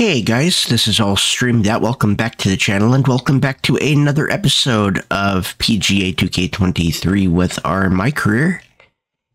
Hey guys, this is illstreamthat. Welcome back to the channel and welcome back to another episode of PGA 2K23 with our My Career.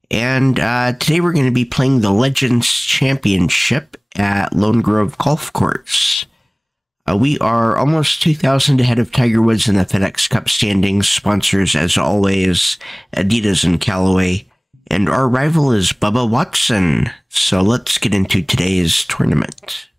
And uh, today we're going to be playing the Legends Championship at Lone Grove Golf Course. Uh, we are almost 2,000 ahead of Tiger Woods in the FedEx Cup standings. Sponsors, as always, Adidas and Callaway. And our rival is Bubba Watson. So let's get into today's tournament.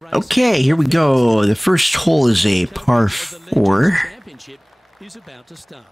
Okay, here we go. The first hole is a par four. Championship is about to start.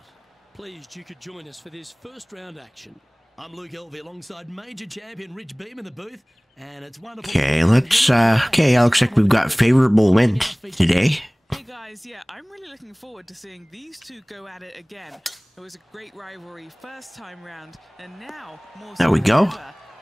Pleased you could join us for this first round action. I'm Luke Elvy alongside major champion Rich Beem in the booth, and it's wonderful. Okay, let's, uh, okay, looks like we've got favorable wind today. Hey guys, yeah, I'm really looking forward to seeing these two go at it again. It was a great rivalry first time round, and now, more There we go.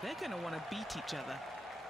they're going to want to beat each other.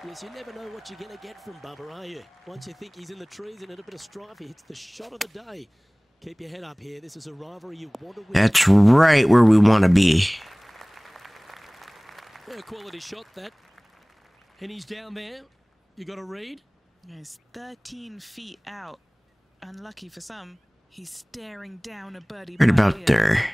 Yes, you never know what you're going to get from Bubba, are you? Once you think he's in the trees and at a bit of strife, he hits the shot of the day. Keep your head up here. This is a rivalry you want to win. That's right where we want to be. a quality shot that. And he's down there. You got to read. He's 13 feet out. Unlucky for some, he's staring down a birdie. Right about here. there.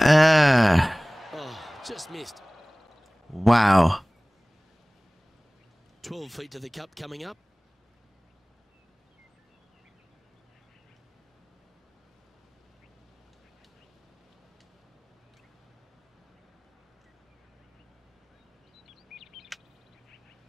Ah, Oh, just missed. Wow. 12 feet to the cup coming up.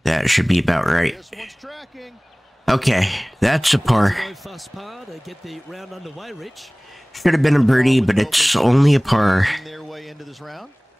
That should be about right. This one's tracking. Okay, that's a par. No fuss par to get the round underway, Rich. Should have been a birdie, but it's only a par.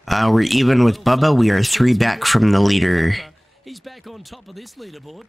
Making Their way into this round. Uh, we're even with Bubba. We are three back from the leader. He's back on top of this leaderboard.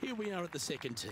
Here we are at the second tee.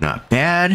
Not bad.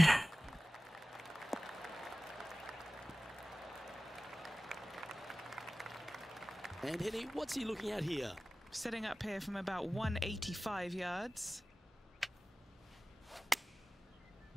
And Henny, what's he looking at here? Setting up here from about 185 yards.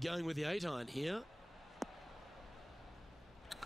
Going with the eight iron here.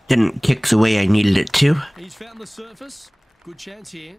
Didn't kick the way I needed it to. He's found the surface. Good chance here.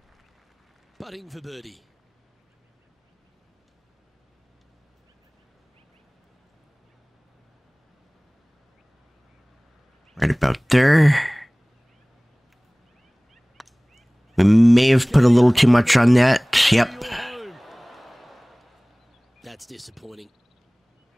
Putting for birdie. Right about there. We may have put a little too much on that. Yep. That's disappointing.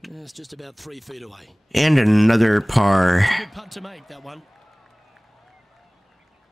That's just about three feet away. And another par. Good putt to make, that one.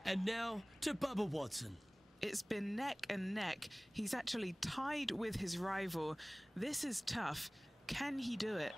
And now to Bubba Watson. It's been neck and neck. He's actually tied with his rival. This is tough. Can he do it?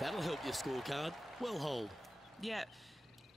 That'll help your scorecard. Well hold. Yeah,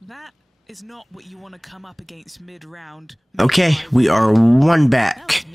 that is not what you want to come up against mid-round. Okay, we are one back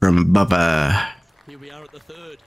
from Bubba. Here we are at the third.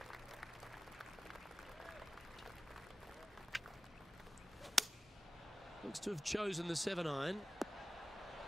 Looks to have chosen the seven iron.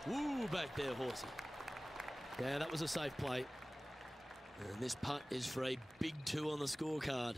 Woo, back there, horsey. Yeah, that was a safe play. And this putt is for a big two on the scorecard.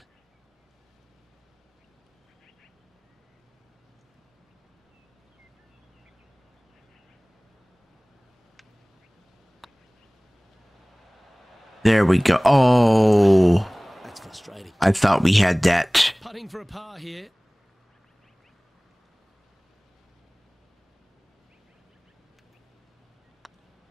There we go. Oh, That's frustrating. I thought we had that. Putting for a par here.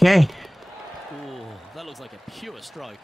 Okay. Ooh, that looks like a pure stroke.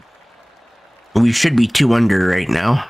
We should be two under right now.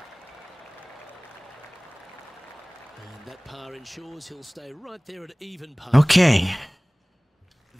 And that par ensures he'll stay right there at even par. Okay.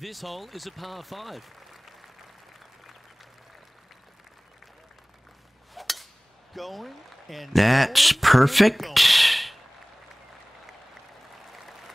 This hole is a par five. Going and That's perfect. going.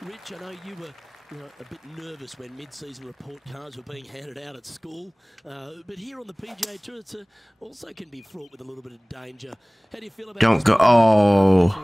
Rich, I know you were you know, a bit nervous when mid-season report cards were being handed out at school, uh, but here on the PGA Tour, it also can be fraught with a little bit of danger. How do you feel about Don't go- oh.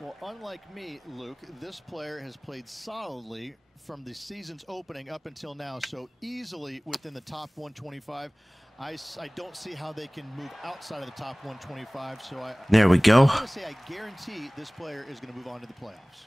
Well, unlike me, Luke, this player has played solidly from the season's opening up until now, so easily within the top 125. I don't see how they can move outside of the top 125, so I, There we go. I'm going to say I guarantee this player is going to move on to the playoffs.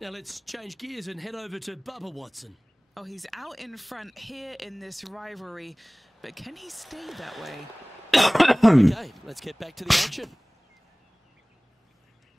Now let's change gears and head over to Bubba Watson. Oh, he's out in front here in this rivalry, but can he stay that way? Okay, let's get back to the action.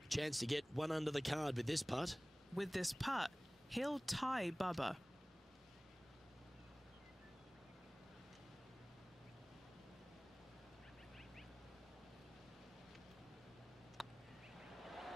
Chance to get one under the card with this putt. With this putt, he'll tie Bubba.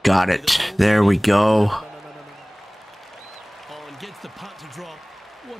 Got it. There we go. Oh, and gets the putt to drop. What a Okay. great display of resilience on this hole. Up and down out of the bunker for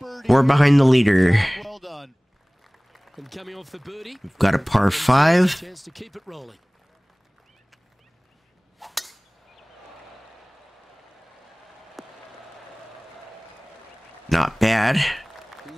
birdie. We're behind the leader. Well done. And coming off for birdie. We've got a par five. Not bad.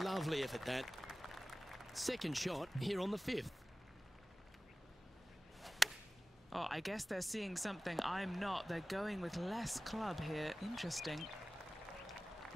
Lovely effort that. Second shot here on the fifth. Oh, I guess they're seeing something I'm not. They're going with less club here. Interesting.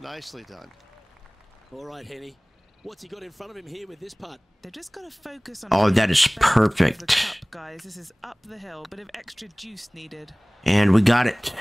Nicely done. All right, Henny. What's he got in front of him here with this putt? They've just got to focus on. Oh, hitting that the is back of the perfect. cup, guys. This is up the hill. Bit of extra juice needed. And we got it.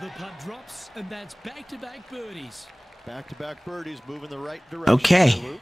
The putt drops, and that's back-to-back birdies. Back-to-back birdies moving the right direction. Okay. Luke.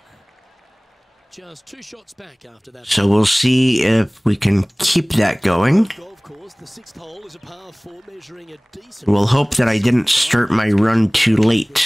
Just two shots back after that. So we'll see if we can keep that going. Golf course, the sixth hole is a par four measuring a decent. We'll hope that I didn't start my run too late.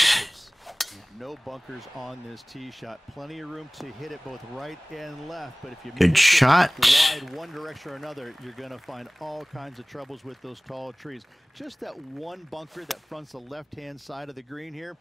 No bunkers on this tee shot. Plenty of room to hit it both right and left. But if you Good shot. wide one direction or another, you're going to find all kinds of troubles with those tall trees. Just that one bunker that fronts the left-hand side of the green here.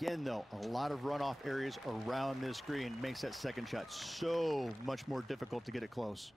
Again, though, a lot of runoff areas around this green makes that second shot so much more difficult to get it close.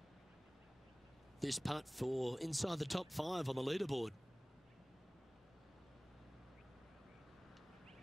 This putt for inside the top five on the leaderboard.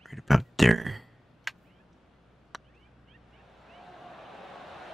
Right about there.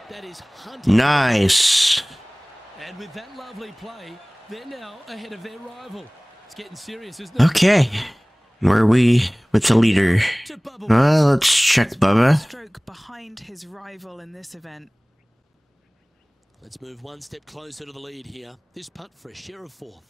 That is hunting. Nice. And with that lovely play, they're now ahead of their rival. It's getting serious, isn't it? Okay. Where are we with the leader? To Well, let's check Bubba. Stroke behind his rival in this event. Let's move one step closer to the lead here. This putt for a share of fourth.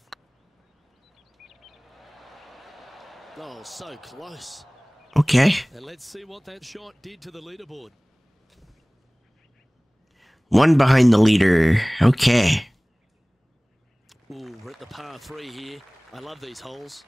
Oh, so close. Okay. And let's see what that shot did to the leaderboard. One behind the leader. Okay. Ooh, we're at the par three here. I love these holes.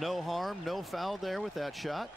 No harm, no foul there with that shot.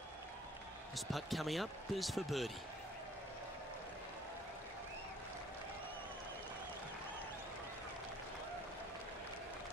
This putt coming up is for birdie.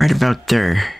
Right about there.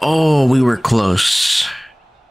Oh, we were close.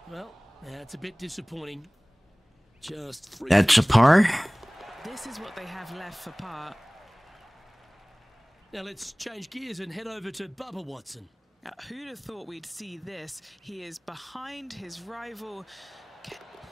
Well, that's a bit disappointing. Just three. That's a par. This is what they have left for par. Now let's change gears and head over to Bubba Watson. Uh, who'd have thought we'd see this? He is behind his rival.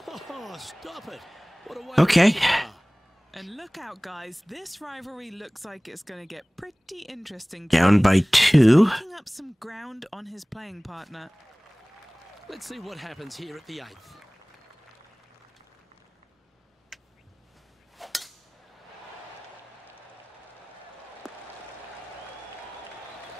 Oh, stop it. What a way Okay. to hit the bar. And look out, guys. This rivalry looks like it's going to get pretty interesting. Down by two. Picking up some ground on his playing partner. Let's see what happens here at the eighth.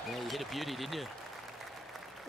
Well, you hit a beauty, didn't you?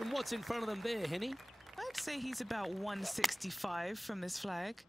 And what's in front of them there, Henny? I'd say he's about 165 from this flag.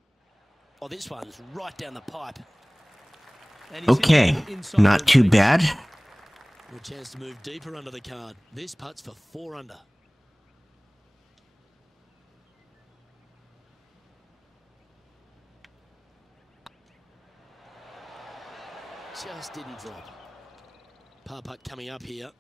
Oh, this one's right down the pipe. And he's Okay. hitting it inside Not too reach. bad. A chance to move deeper under the card. This putt's for four under. Just didn't drop. Par putt coming up here.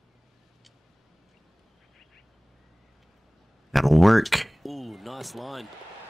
That'll work. Ooh, nice line.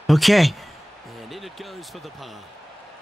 Okay. And in it goes for the par.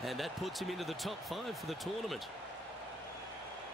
And that puts him into the top five for the tournament.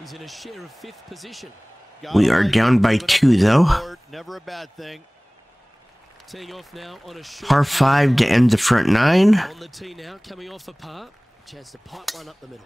He's in a share of fifth position. We are down by two, though. Never a bad thing. Off now on a Par 5 to end the front nine. On the tee now, coming off a par. Chance to pipe one up the middle.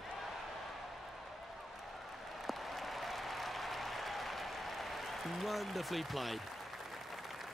Wonderfully played.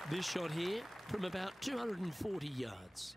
This shot here from about 240 yards.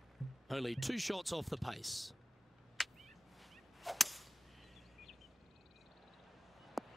Only two shots off the pace.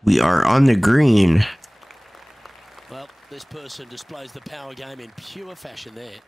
We are on the green. Well, this person displays the power game in pure fashion there.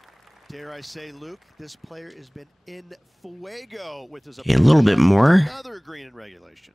Dare I say, Luke, this player has been in fuego with his a little bit more. Another green in regulation.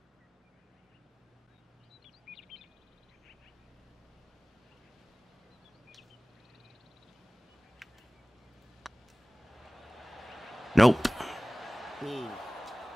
Nope.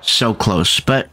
So close, but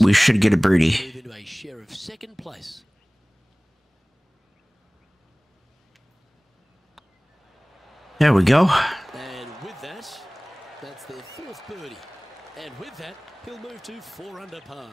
we should get a birdie. move into a share of second place. There we go. And with that, that's their fourth birdie. And with that, he'll move to four under par.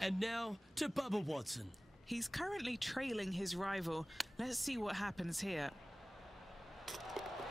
And now to Bubba Watson. He's currently trailing his rival. Let's see what happens here.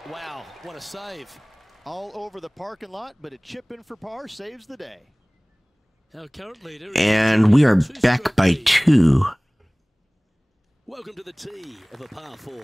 Wow, what a save. All over the parking lot, but a chip in for par saves the day. Our current leader And we are back by lead. two. Welcome to the tee of a par four.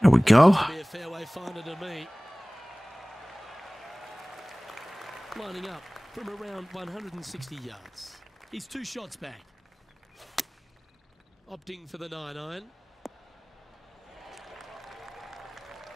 There we go. Be a fairway finder to me. Lining up from around 160 yards. He's two shots back. Opting for the 9 iron.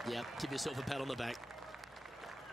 Yep, give yourself a pat on the back.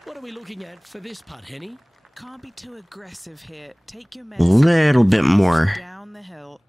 What are we looking at for this putt, Henny? Can't be too aggressive here. Take your medicine. Little bit more. Down the hill.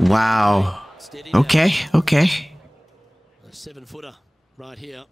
Wow. Okay, okay. A seven footer right here.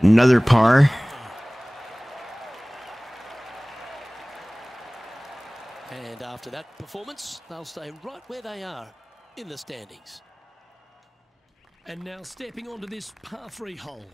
Another par. And after that performance, they'll stay right where they are in the standings. And now stepping onto this par three hole.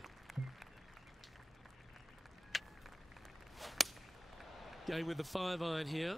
Going with the five iron here.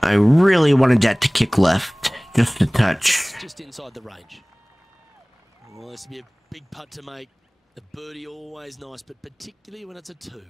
I really wanted that to kick left. Just a touch. Just inside the range. Well, this would be a big putt to make. A birdie always nice, but particularly when it's a two.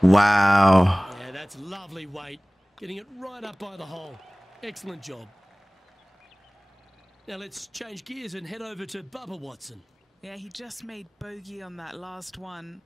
Wow. Yeah, that's lovely weight. Getting it right up by the hole. Excellent job. Now let's change gears and head over to Bubba Watson. Yeah, he just made bogey on that last one.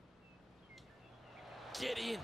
Get in.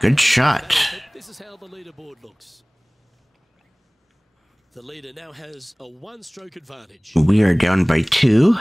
Good shot. This is how the leaderboard looks. The leader now has a one-stroke advantage. We are down by two.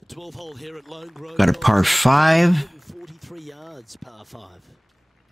The 12 hole here at Lone Grove. Got a par five. 43 yards, par five.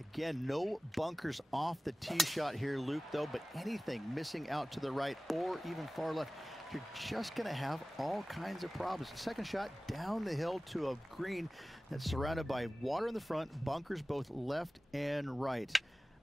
Again, no bunkers off the tee shot here, Luke, though, but anything missing out to the right or even far left, you're just going to have all kinds of problems. Second shot down the hill to a green that's surrounded by water in the front, bunkers both left and right.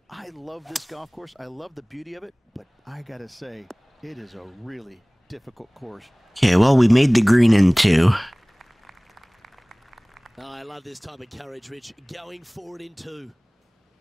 I love this golf course. I love the beauty of it, but I got to say, it is a really difficult course. Okay, well, we made the green in two. Oh, I love this type of courage, Rich. Going forward in two.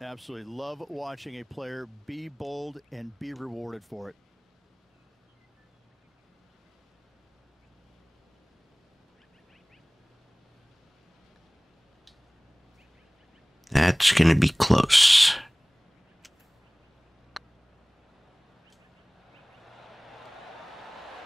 Absolutely love watching a player be bold and be rewarded for it. That's going to be close.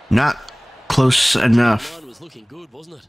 Not close enough. Was looking good, wasn't it?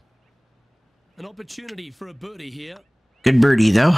An opportunity for a birdie here. Good birdie, though.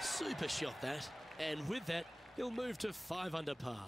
Super shot that. And with that, he'll move to five under par.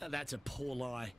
Now, that's a poor lie.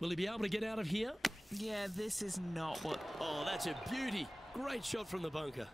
Will he be able to get out of here? Yeah, this is not what. Oh, that's a beauty. Great shot from the bunker.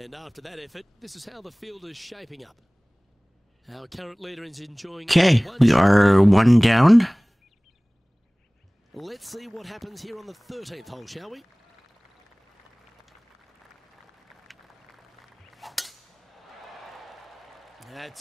And after that effort, this is how the field is shaping up. Our current leader is enjoying. Okay, we are one down. Let's see what happens here on the 13th hole, shall we? That's a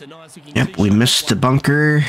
nice looking Yep, we missed the bunker.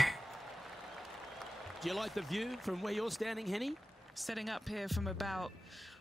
Do you like the view from where you're standing, Henny? Setting up here from about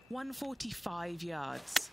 145 yards.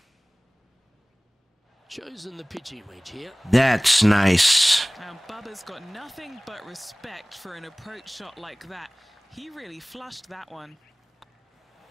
Chosen the pitching wedge here. That's nice. Now, Bubba's got nothing but respect for an approach shot like that. He really flushed that one.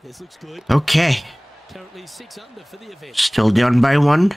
This looks good. Okay, Currently six under for the event. still down by one.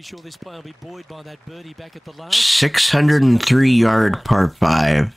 Pretty sure this play will be buoyed by that birdie back at the last. 603 yard par 5.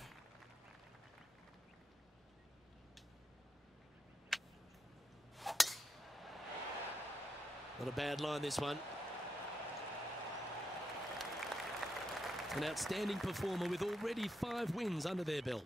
Not a bad line, this one. An outstanding performer with already five wins under their belt.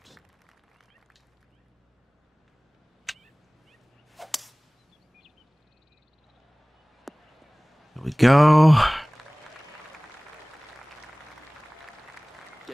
There we go.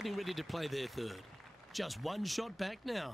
Getting ready to play their third. Just one shot back now.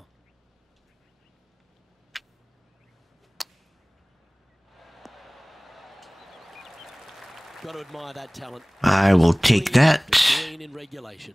Got to admire that talent. I will take that. In regulation.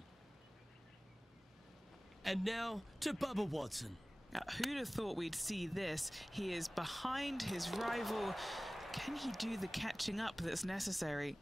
And now to Bubba Watson. Now, who'd have thought we'd see this? He is behind his rival. Can he do the catching up that's necessary?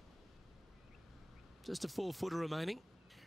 Just a four footer remaining.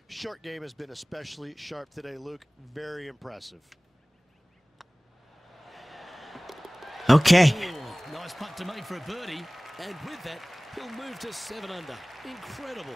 Short game has been especially sharp today, Luke. Very impressive. Okay, Oh, nice putt to make for a birdie. And with that, he'll move to seven under. Incredible.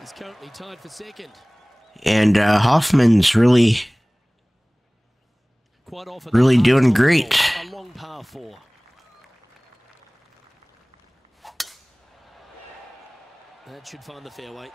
He's currently tied for second. and uh, Hoffman's really Quite often, Really doing hardest great. hole, A long par four. That should find the fairway.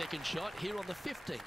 Second shot here on the 15th.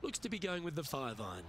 Looks to be going with the five iron.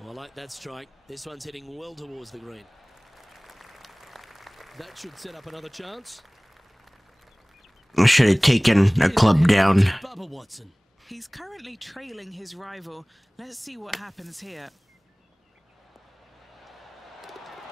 Oh, I like that strike. This one's heading well towards the green. That should set up another chance. I should have taken a club down. Bubba Watson. He's currently trailing his rival. Let's see what happens here.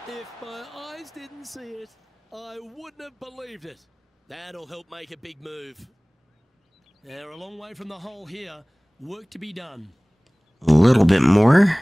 If my eyes didn't see it, I wouldn't have believed it. That'll help make a big move. They're a long way from the hole here. Work to be done. A little bit more.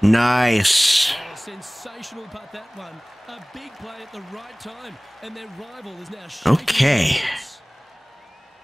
Nice. Sensational putt that one. A big play at the right time, and their rival is now Okay.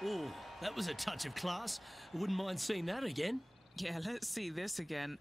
Oh, that was a touch of class. Wouldn't mind seeing that again. Yeah, let's see this again.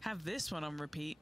Have this one on repeat.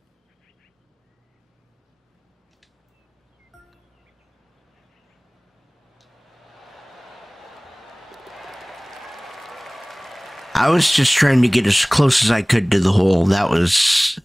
I was just trying to get as close as I could to the hole. That was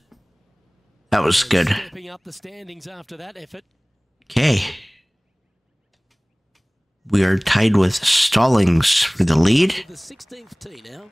that was good. Up the standings after that effort. Okay. We are tied with Stallings for the lead. The 16th tee now.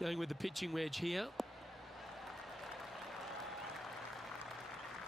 Going with the pitching wedge here.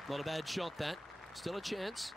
Not a bad shot that. Still a chance.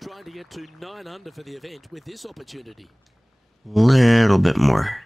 Trying to get to 9 under for the event with this opportunity. Little bit more. Now that's how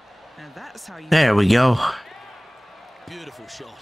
you. There we go. Beautiful shot.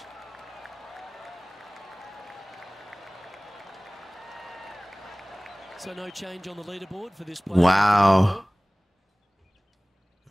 So no change on the leaderboard for this player. Wow.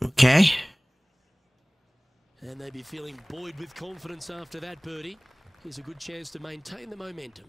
Okay. And they'd be feeling buoyed with confidence after that birdie. Here's a good chance to maintain the momentum.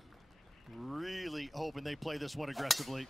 Really hoping they play this one aggressively.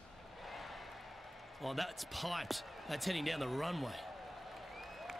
Oh, that's piped. That's heading down the runway.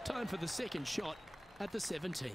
Time for the second shot at the 17th.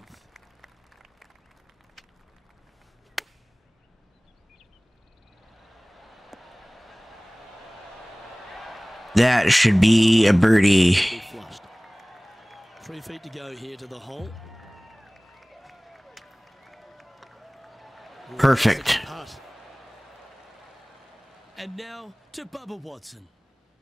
That should be a birdie. Three feet to go here to the hole. Perfect. And now to Bubba Watson.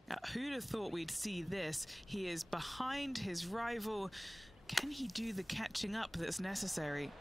Now, who'd have thought we'd see this? He is behind his rival. Can he do the catching up that's necessary?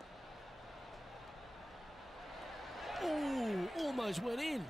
Oh, almost went in.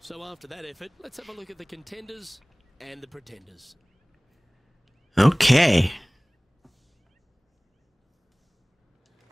So after that effort, let's have a look at the contenders and the pretenders. Okay.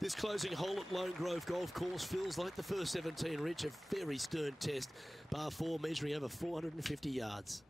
This closing hole at Lone Grove Golf Course feels like the first 17, Rich. A very stern test. Par 4 measuring over 450 yards.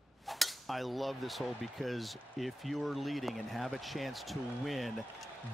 I love this hole because if you're leading and have a chance to win,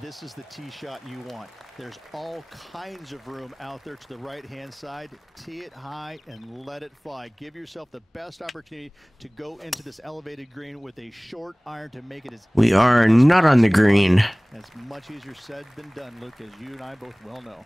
this is the tee shot you want. There's all kinds of room out there to the right-hand side. Tee it high and let it fly. Give yourself the best opportunity to go into this elevated green with a short iron to make it as We are not on the green. That's much easier said than done, Luke, as you and I both well know.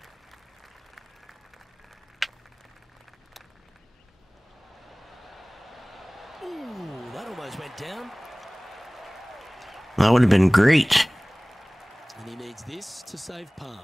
Ooh, that almost went down. That would have been great. And he needs this to save par.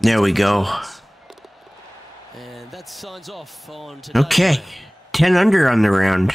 There we go. And that signs off on today's Okay. 10 under on the round.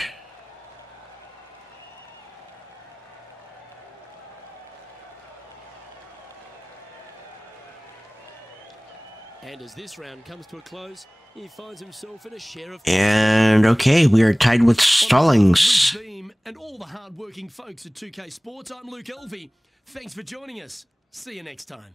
And as this round comes to a close, he finds himself in a share of And okay, we are tied with Stallings. behalf of Luke Beem and all the hard-working folks at 2K Sports, I'm Luke Elvy. Thanks for joining us. See you next time.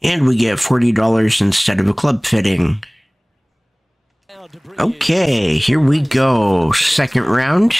And we get $40 instead of a club fitting. Now to bring you Okay, here we go. Second round.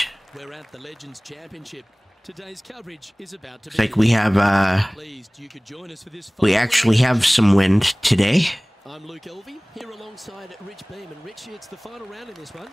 We're the Legends Championship. Today's coverage is about to Looks like we have, uh, Pleased you could join us for this we actually have some wind today. I'm Luke Elvy, here alongside Rich Beem. And Rich, it's the final round in this one.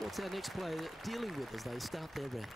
What's our next player dealing with as they start their round?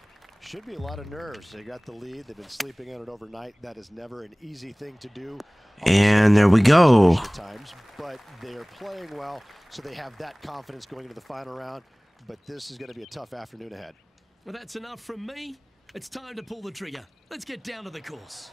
Should be a lot of nerves. They got the lead. They've been sleeping on it overnight. That is never an easy thing to do. And there we go. Times, but they are playing well, so they have that confidence going into the final round. But this is going to be a tough afternoon ahead. Well, that's enough from me. It's time to pull the trigger. Let's get down to the course.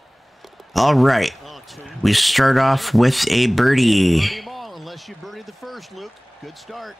All right. We start off with a birdie. Birdie 'em all, unless you birdie the first, Luke. Good start.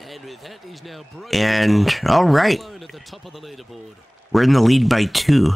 And with that, he's now. And all right, Alone at the top of the leaderboard. we're in the lead by two.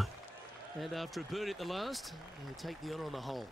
And after a birdie at the last, he'll take the honour on the hole.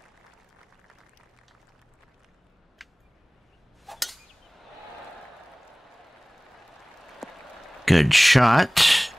Good shot.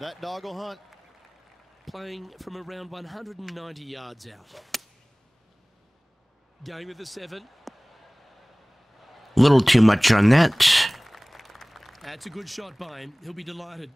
That dog will hunt. Playing from around 190 yards out. Going with the seven. A little too much on that. That's a good shot by him. He'll be delighted.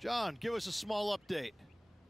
John, give us a small update.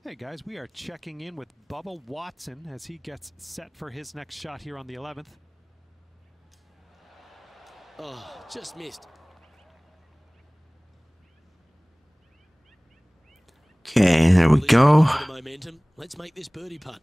Hey guys, we are checking in with Bubba Watson as he gets set for his next shot here on the 11th. Oh, just missed. Okay, there we go. momentum. Let's make this birdie putt.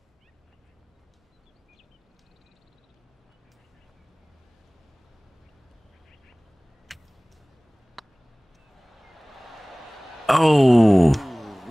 Oh, Ooh,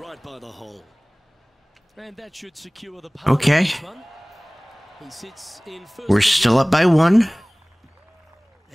right by the hole. And that should secure the putt. Okay. on this one. He sits in first we're still up by one.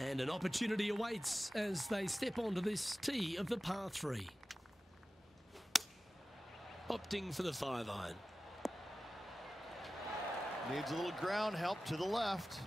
And an opportunity awaits as they step onto this tee of the par three. Opting for the five iron. Needs a little ground help to the left.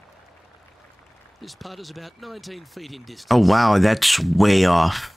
This putt is about 19 feet in distance. Oh, wow, that's way off.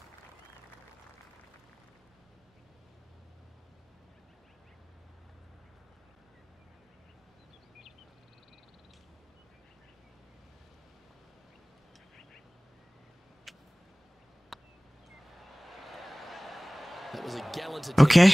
That was a gallant attempt. Okay,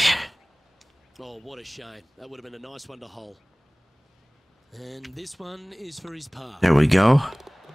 Oh, what a shame. That would have been a nice one to hole. And this one is for his par. there we go.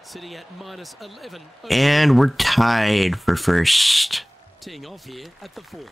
Sitting at minus 11. And we're tied for first. teeing off here at the fourth.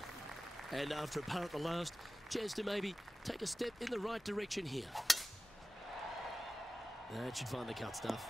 And after a par at the last, chance to maybe take a step in the right direction here. That should find the cut stuff.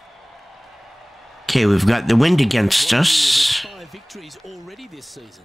Okay, we've got the wind against us. Five victories already this season.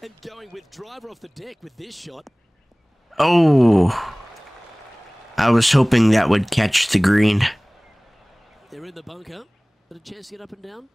And going with driver off the deck with this shot. Oh. I was hoping that would catch the green. They're in the bunker. But a chance to get up and down.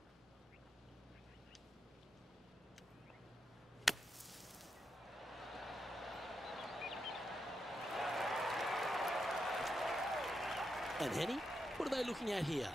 And Henny, what are they looking at here?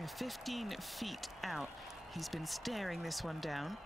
We're 15 feet out. He's been staring this one down.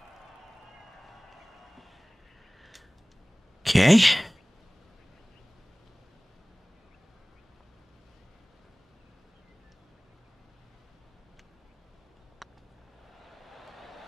Okay.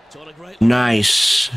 It's on a great Nice.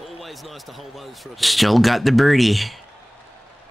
Always nice to hold those for a bit. Still got the birdie.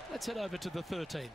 Let's head over to the 13th.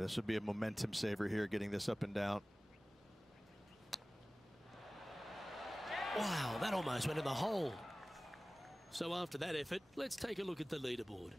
This would be a momentum saver here, getting this up and down. Wow, that almost went in the hole. So after that effort, let's take a look at the leaderboard.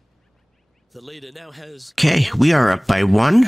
The leader now has Okay, we are up by one.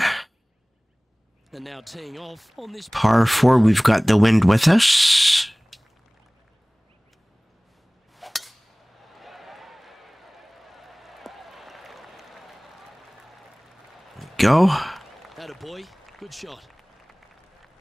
and now teeing off on this Par four, we've got the wind with us. Go. Atta boy, good shot.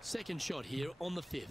Second shot here on the fifth.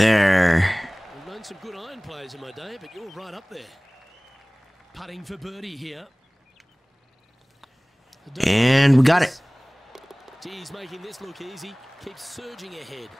There. I've known some good iron players in my day, but you're right up there. Putting for birdie here. And we got it. Geez, making this look easy. Keeps surging ahead.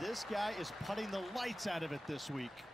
This guy is putting the lights out of it this week.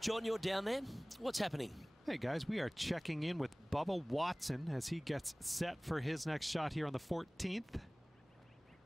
John, you're down there. What's happening? Hey guys, we are checking in with Bubba Watson as he gets set for his next shot here on the 14th.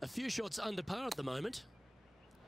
A few shots under par at the moment.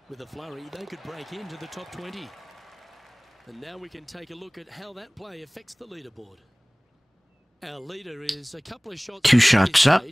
With a flurry, they could break into the top 20. And now we can take a look at how that play affects the leaderboard. Our leader is a couple of shots. Two shots up.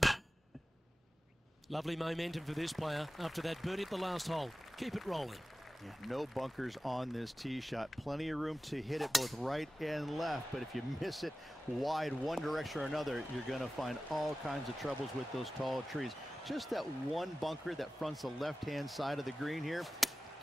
Lovely momentum for this player after that birdie at the last hole. Keep it rolling. Yeah, no bunkers on this tee shot. Plenty of room to hit it both right and left. But if you miss it wide one direction or another, you're going to find all kinds of troubles with those tall trees. Just that one bunker that fronts the left-hand side of the green here.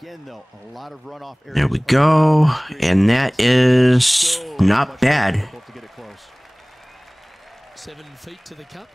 Again, though, a lot of runoff areas. There we go. And that is So not bad. to get it close. Seven feet to the cup.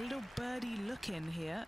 Little birdie looking here.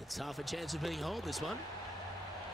It's half a chance of being holed this one.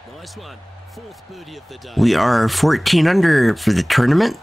Nice one. Fourth birdie of the day. We are 14 under for the tournament.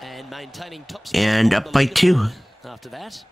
and maintaining top And up by two. After that.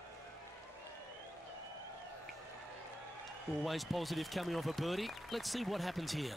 Always positive coming off a birdie. Let's see what happens here.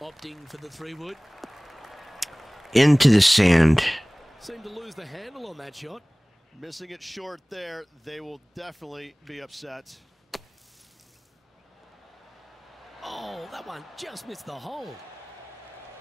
Opting for the three wood. Into the sand. Seemed to lose the handle on that shot. Missing it short there, they will definitely be upset. Oh, that one just missed the hole.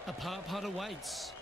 A par putt awaits.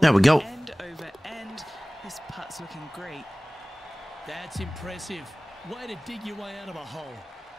There we go. End over end. This putt's looking great. That's impressive. Way to dig your way out of a hole.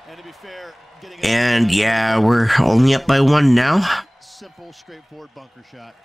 And to be fair, getting And yeah, we're only up by one now. simple, straightforward bunker shot.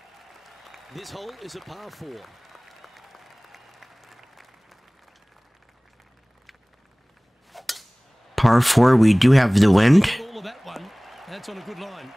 This hole is a par four. Par four, we do have the wind. Got all of that. That's on a good line.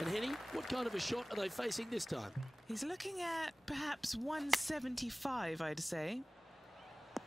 And Henny, what kind of a shot are they facing this time? He's looking at perhaps 175, I'd say.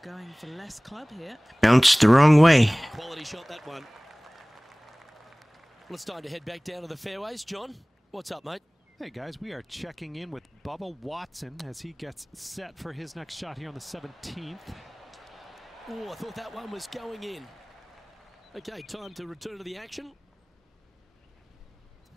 Going for less club here. Bounced the wrong way. Quality shot that one. Well, it's time to head back down to the fairways. John, what's up, mate? Hey guys, we are checking in with Bubba Watson as he gets set for his next shot here on the 17th. Oh, I thought that one was going in. Okay, time to return to the action.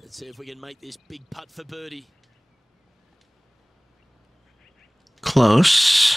Let's see if we can make this big putt for birdie. Close.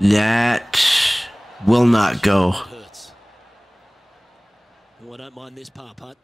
That will not go. Hurts. I don't mind this par putt.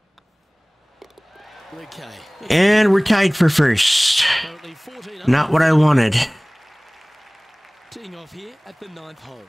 Okay. And we're tied for first. Not what I wanted. Teeing off here at the ninth hole.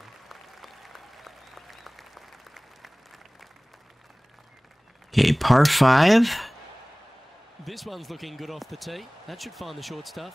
Okay, par five. This one's looking good off the tee. That should find the short stuff.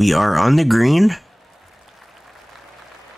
We are on the green.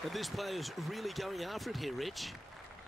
But this player's really going after it here, Rich.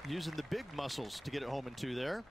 Using the big muscles to get it home in two there.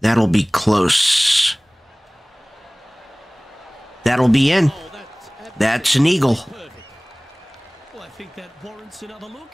That'll be close. That'll be in. Oh, that's, That's an eagle. Well, I think that warrants another look.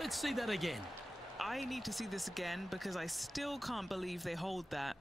Let's see that again. I need to see this again because I still can't believe they hold that.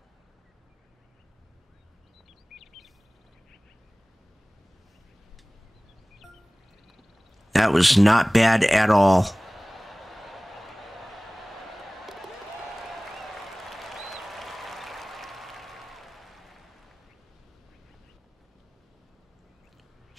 That was not bad at all.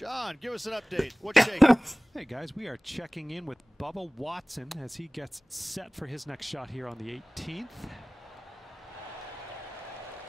John, give us an update. What's shaking? Hey guys, we are checking in with Bubba Watson as he gets set for his next shot here on the 18th.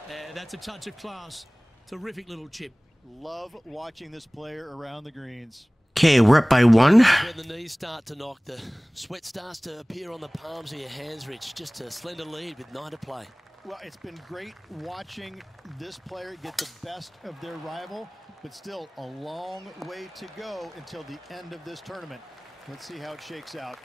Uh, that's a touch of class. Terrific little chip. Love watching this player around the greens. Okay, we're up by one. When the knees start to knock, the sweat starts to appear on the palms of your hands, Rich. Just a slender lead with nine to play. Well, it's been great watching this player get the best of their rival, but still a long way to go until the end of this tournament. Let's see how it shakes out.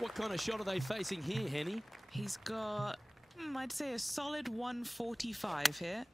What kind of shot are they facing here, Henni? He's got, hmm, I'd say, a solid 145 here.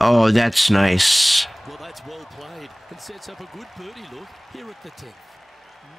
Oh, that's nice. Well, that's well played and sets up a good birdie look here at the 10th.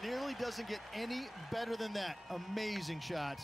Nearly doesn't get any better than that. Amazing shot.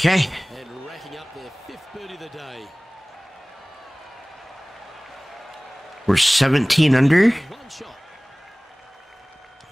Okay. And racking up their fifth birdie of the day. We're 17 under.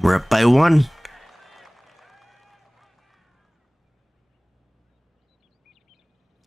We're up by one.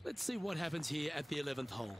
Let's see what happens here at the 11th hole.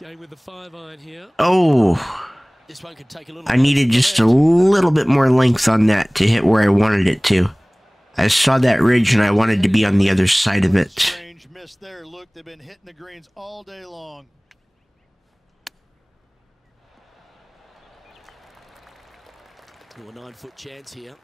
Going with the five iron here. Oh, This one could take a little. I needed just a little bit more length on that to hit where I wanted it to. I saw that ridge and I wanted to be on the other side of it. Strange miss there. Look, they've been hitting the greens all day long. To a nine foot chance here.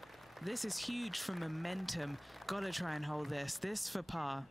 This is huge for momentum. Gotta try and hold this. This for par.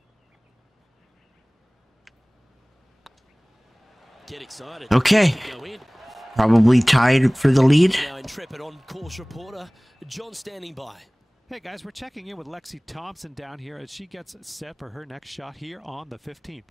Get excited. Okay. Go in. Probably tied for the lead. Now intrepid on course reporter John standing by. Hey guys, we're checking in with Lexi Thompson down here as she gets set for her next shot here on the 15th.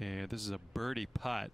And this is a birdie putt.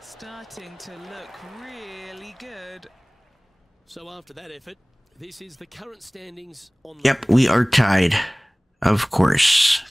Starting to look really good. So after that effort, this is the current standings on Yep, we are tied. Of course. teeing off here.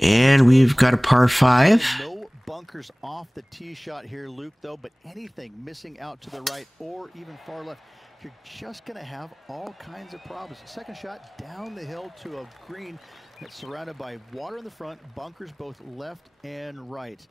And we've got a par five. No bunkers off the tee shot here, Luke, though, but anything missing out to the right or even far left, you're just going to have all kinds of problems. Second shot down the hill to a green that's surrounded by water in the front, bunkers both left and right.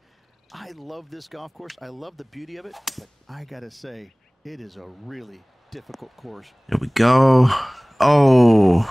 I love this golf course. I love the beauty of it, but I got to say, it is a really difficult course. There we go. Oh, Oh,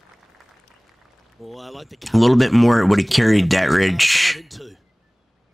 I like the a little bit more it would have carried that ridge. Five and two.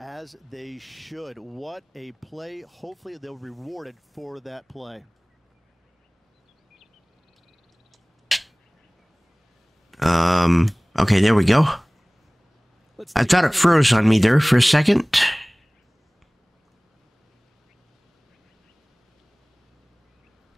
As they should. What a play. Hopefully, they'll be rewarded for that play. Um, okay, there we go. I thought it froze on me there for a second.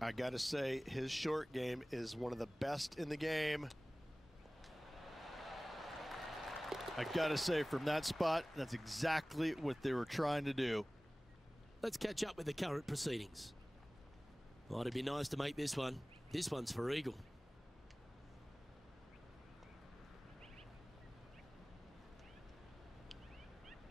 I got to say, his short game is one of the best in the game. I got to say, from that spot, that's exactly what they were trying to do. Let's catch up with the current proceedings. Well, it'd be nice to make this one. This one's for Eagle.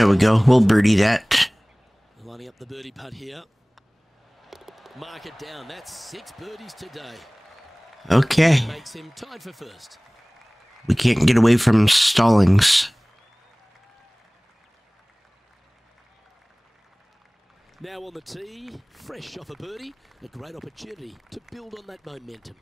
There we go. We'll birdie that. Lining up the birdie putt here. Mark it down. That's six birdies today. Okay. Makes him tied for first. We can't get away from Stallings. Now on the tee, fresh off a birdie, a great opportunity to build on that momentum.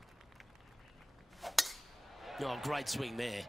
Oh, great swing there.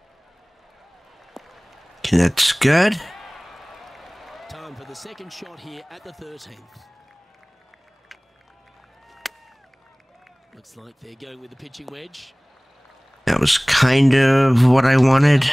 Okay, that's good. Time for the second shot here at the 13th. Looks like they're going with the pitching wedge. That was kind of what I wanted.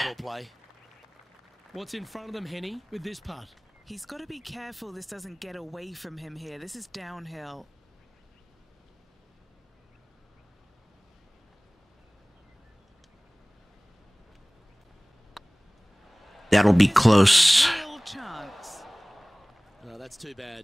What's in front of them, Henni, with this putt? He's got to be careful this doesn't get away from him here. This is downhill. That'll be close. That's too bad.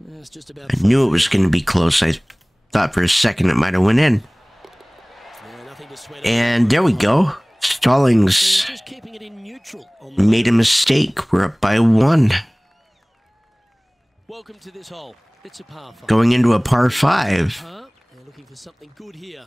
That's just about. I knew it was going to be close. I thought for a second it might have went in. Yeah, And there we go. Stallings it in neutral. Made a mistake. We're up by one. Welcome to this hole. It's a par five. Going into a par five. Uh-huh. They're looking for something good here.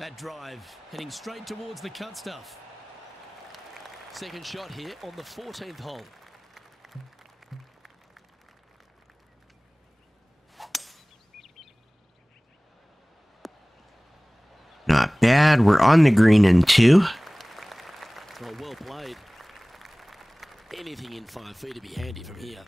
That drive heading straight towards the cut stuff. Second shot here on the 14th hole. Not bad. We're on the green in two. Oh, well played. Anything in five feet to be handy from here.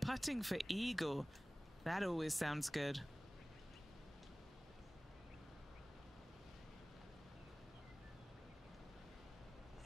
Putting for eagle. That always sounds good.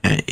That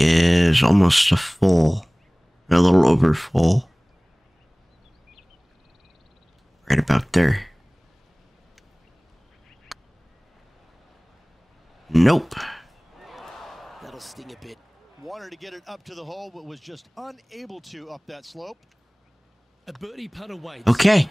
is almost a full. A little over full. Right about there. Nope. That'll sting a bit. Wanted to get it up to the hole, but was just unable to up that slope. A birdie putt away. Okay.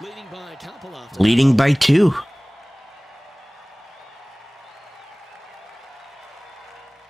Leading by a couple after. Leading by two.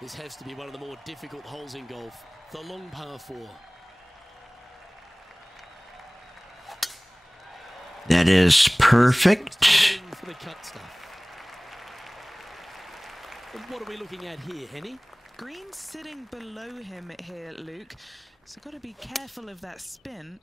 This has to be one of the more difficult holes in golf. The long par four. That is perfect. For the cut stuff. What are we looking at here, Henni? Green sitting below him here, Luke. So got to be careful of that spin.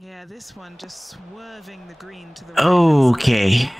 Yeah, this one just swerving the green to the right. Okay.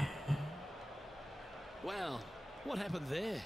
Wow, what happened there?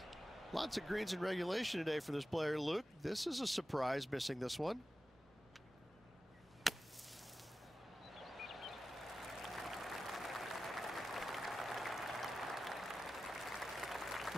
Lots of greens in regulation today for this player, Luke. This is a surprise missing this one.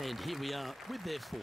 And here we are with their four.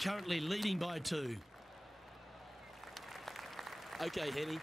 Currently leading by two. Okay, Henni.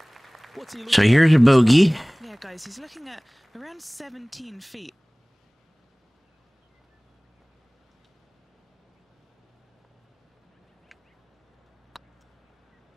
What's he looking So here's a bogey. Yeah, guys, he's looking at around 17 feet.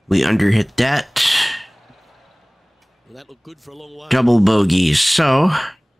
We underhit that. Well, that looked good for a long way. Double bogeys. So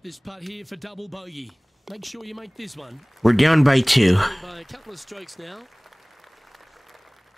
This putt here for double bogey. Make sure you make this one. we're down by two. By a couple of strokes now.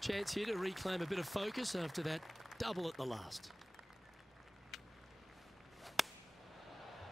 Chance here to reclaim a bit of focus after that double at the last.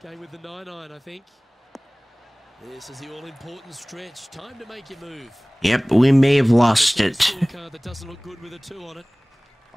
Going with the 9-9, I think. This is the all-important stretch. Time to make your move. Yep, we may have lost it.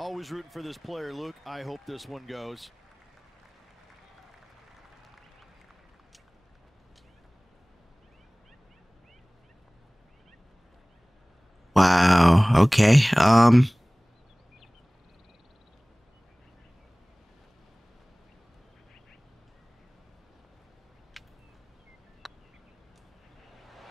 Always rooting for this player, Luke. I hope this one goes. Wow. Okay. Um.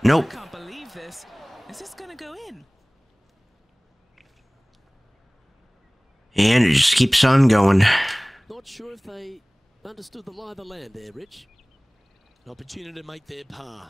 Nope. I can't believe this. Is this going to go in? And it just keeps on going. Not sure if they understood the lie of the land there, Rich. An opportunity to make their par.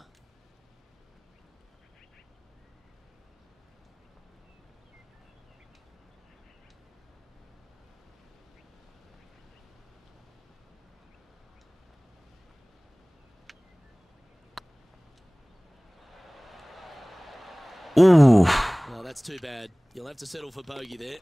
Ooh. Oh, that's too bad. You'll have to settle for bogey there.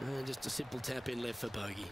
And just a simple tap in left for bogey.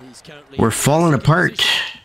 He's currently We're falling apart. position.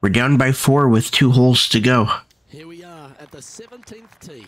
We're down by four with two holes to go. Here we are at the 17th tee.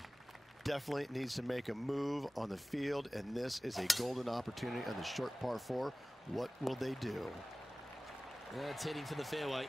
Definitely needs to make a move on the field, and this is a golden opportunity on the short par four. What will they do? Uh, That's heading for the fairway.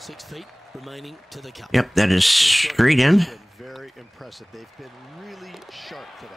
Six feet remaining to the cup. Yep, that is straight in. Very impressive. They've been really sharp today.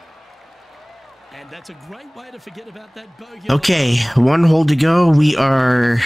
And that's a great way to forget about that bogey. Okay, one hole to go. We are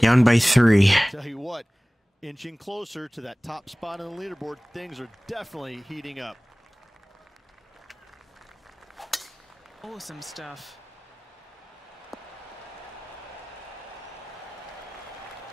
down by three. Tell you what, inching closer to that top spot on the leaderboard, things are definitely heating up. Awesome stuff.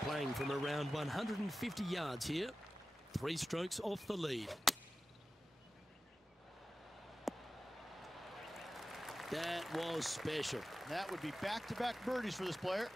Playing from around 150 yards here. Three strokes off the lead. That was special. That would be back-to-back birdies for this player.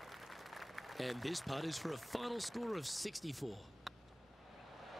And this putt is for a final score of 64.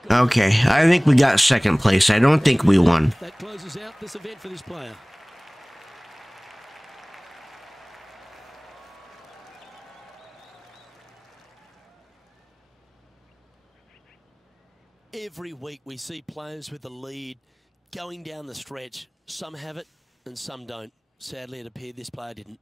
Okay, I think we got second place. I don't think we won. That closes out this event for this player. Every week we see players with the lead going down the stretch. Some have it and some don't. Sadly, it appeared this player didn't.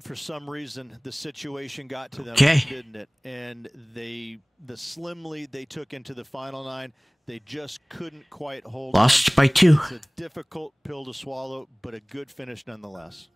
For some reason, the situation got to them, Okay. didn't it? And they, the slim lead they took into the final nine, they just couldn't quite hold on. Lost by two. It's a difficult pill to swallow, but a good finish nonetheless.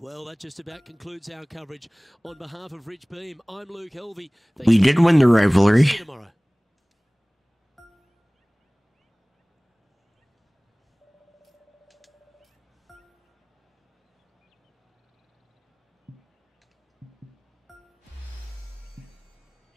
Well, that just about concludes our coverage. On behalf of Rich Beem, I'm Luke Elvy. Thanks We did win the in. rivalry.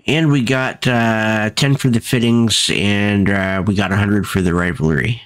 And we got uh, 10 for the fittings, and uh, we got 100 for the rivalry.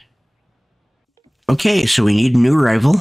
Okay, so we need a new rival.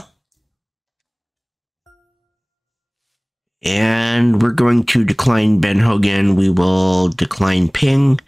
And we're going to decline Ben Hogan. We will decline Ping.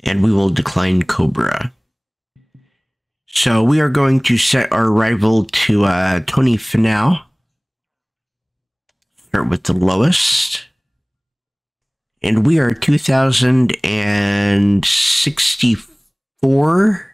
And we will decline Cobra. So we are going to set our rival to uh, Tony Finau. Start with the lowest and we are 2064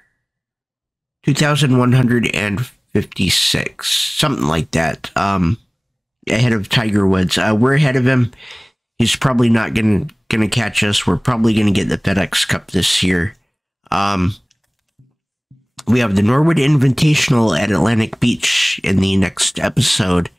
2156 something like that um ahead of tiger woods. Uh we're ahead of him. He's probably not gonna gonna catch us. We're probably gonna get the fedex cup this year. Um we have the norwood invitational at atlantic beach in the next episode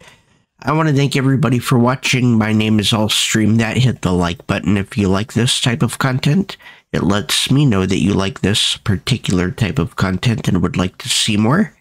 I want to thank everybody for watching. My name is I'll Stream That. Hit the like button if you like this type of content. It lets me know that you like this particular type of content and would like to see more.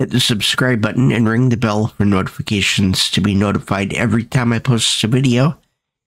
Hit the subscribe button and ring the bell for notifications to be notified every time I post a video.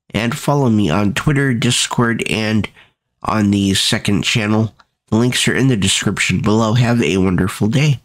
And follow me on Twitter, Discord, and on the second channel. The links are in the description below. Have a wonderful day.